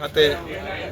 ખાતે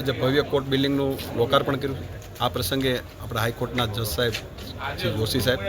જે ભવ્ય કોર્ટ બિલ્ડિંગનું લોકાર્પણ કર્યું આ પ્રસંગે આપણા હાઈકોર્ટના જજ સાહેબ શ્રી જોશી સાહેબ,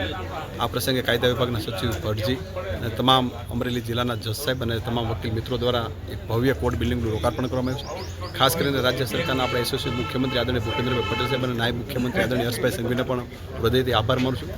આ પ્રસંગે કાયદા વિભાગના સચિવ ભટ્ટજી અને તમામ અમરેલી જિલ્લાના જજ સાહેબ અને તમામ વકીલ મિત્રો દ્વારા એક ભવ્ય કોર્ટ બિલ્ડિંગનું લોકાર્પણ કરવામાં આવ્યું છે. ખાસ કરીને રાજ્ય સરકારના આપણા એસોસિએટ મુખ્યમંત્રી આદરણીય ભૂપેન્દ્રભાઈ પટેલ સાહેબ અને નાયબ મુખ્યમંત્રી આદરણીય હર્ષભાઈ સંઘવીને પણ હૃદયથી આભાર માનું છું.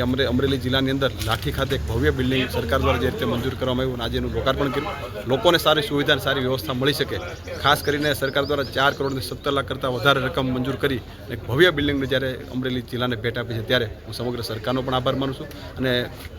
કે અમરે અમરેલી જિલ્લાની અંદર લાઠી ખાતે એક ભવ્ય બિલ્ડિંગ સરકાર દ્વારા જે રીતે મંજૂર કરવામાં આવ્યું અને આજે એનું લોકાર્પણ કર્યું. લોકોને સારી સુવિધા અને સારી વ્યવસ્થા મળી શકે. ખાસ કરીને સરકાર દ્વારા ચાર કરોડની સત્તર લાખ કરતાં વધારે રકમ મંજૂર કરી એક ભવ્ય બિલ્ડિંગને જ્યારે અમરેલી જિલ્લાને ભેટ આપી છે ત્યારે હું સમગ્ર સરકારનો પણ આભાર માનું છું અને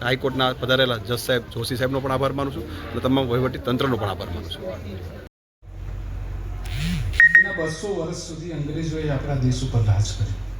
હાઈકોર્ટના પધારેલા જજ સાહેબ જોશી સાહેબનો પણ આભાર માનું છું અને તમામ વહીવટી તંત્રનો પણ આભાર માનું છું. બસો વર્ષ સુધી અંગ્રેજોએ આપણા દેશ ઉપર રાજ કર્યું.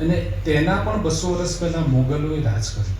અને તેના પણ બસો વર્ષ પહેલા મોગલોએ રાજ કર્યું.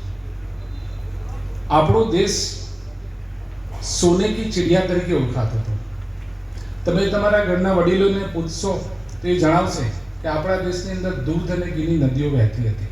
આપણો દેશ સોને કી ચિડિયા તરીકે ઓળખાતો હતો. તમે તમારા ઘરના વડીલોને પૂછશો, તો એ જણાવશે કે આપણા દેશની અંદર દૂધ અને ઘીની નદીઓ વહેતી હતી.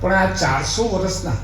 પણ આ ચારસો વર્ષના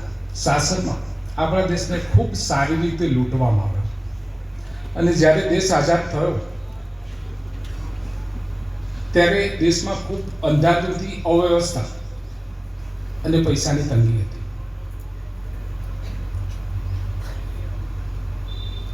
શાસનમાં આપણા દેશને ખૂબ સારી રીતે લૂંટવામાં આવ્યો. અને જ્યારે દેશ આઝાદ થયો ત્યારે દેશમાં ખૂબ અંધાધૂંધી, અવ્યવસ્થા અને પૈસાની તંગી હતી.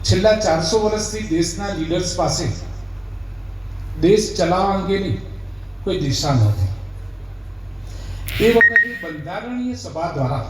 છેલ્લા ચારસો વર્ષથી દેશના લીડર્સ પાસે દેશ ચલાવવા અંગેની કોઈ દિશા નહોતી. એ વખતે બંધારણીય સભા દ્વારા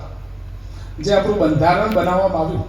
જે આપણું બંધારણ બનાવવામાં આવ્યું,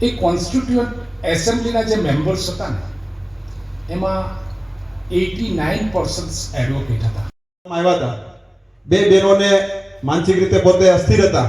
એ કોન્સ્ટિટ્યુઅન્ટ એસેમ્બલીના જે મેમ્બર્સ હતા ને, એમાં એટી નાઇન પર્સન્ટ હતા. બે બહેનોને માનસિક રીતે પોતે અસ્થિર હતા.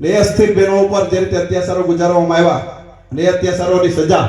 એ અસ્થિર બહેનો ઉપર જે રીતે અત્યાચારો ગુજારવામાં આવ્યા અને અત્યાચારોની સજા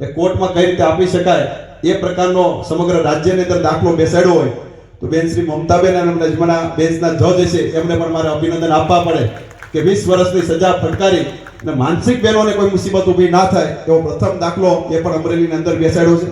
એ કોર્ટમાં કઈ રીતે આપી શકાય એ પ્રકારનો સમગ્ર રાજ્યની અંદર દાખલો બેસાડ્યો હોય, તો બેન શ્રી મમતાબેન અને એમના જમણા બેન્ચના જજ છે એમને પણ મારે અભિનંદન આપવા પડે કે વીસ વર્ષની સજા ફટકારી અને માનસિક બહેનોને કોઈ મુસીબત ઊભી ના થાય એવો પ્રથમ દાખલો એ પણ અમરેલીની અંદર બેસાડ્યો છે.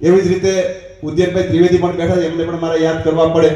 એવી જ રીતે ઉદયનભાઈ ત્રિવેદી પણ બેઠા છે, એમને પણ મારે યાદ કરવા પડે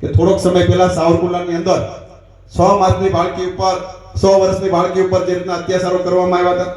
કે થોડોક સમય પહેલા સાવરકુંડલાની અંદર સો માસની બાળકી ઉપર, સો વર્ષની બાળકી ઉપર જે રીતના અત્યાચારો કરવામાં આવ્યા હતા,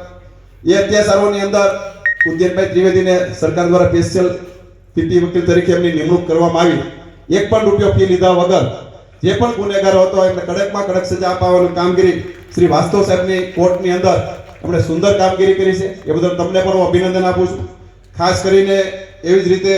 એ અત્યાચારોની અંદર ઉદયનભાઈ ત્રિવેદીને સરકાર દ્વારા સ્પેશિયલ પીપી વકીલ તરીકે એમની નિમણૂક કરવામાં આવી. એક પણ રૂપિયો ફી લીધા વગર જે પણ ગુનેગારો હતો, એમને કડકમાં કડક સજા અપાવવાની કામગીરી શ્રી વાસ્તવ સાહેબની કોર્ટની અંદર એમણે સુંદર કામગીરી કરી છે. એ બદલ તમને પણ હું અભિનંદન આપું છું. ખાસ કરીને એવી જ રીતે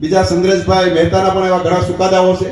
બીજા સંગ્રેશભાઈ મહેતાના પણ એવા ઘણા ચુકાદાઓ છે.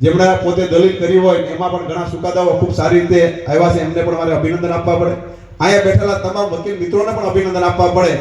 જેમણે પોતે દલીલ કરી હોય, એમાં પણ ઘણા ચુકાદાઓ ખૂબ સારી રીતે આવ્યા છે. એમને પણ મારે અભિનંદન આપવા પડે. અહીંયા બેઠેલા તમામ વકીલ મિત્રોને પણ અભિનંદન આપવા પડે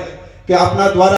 કે આપના દ્વારા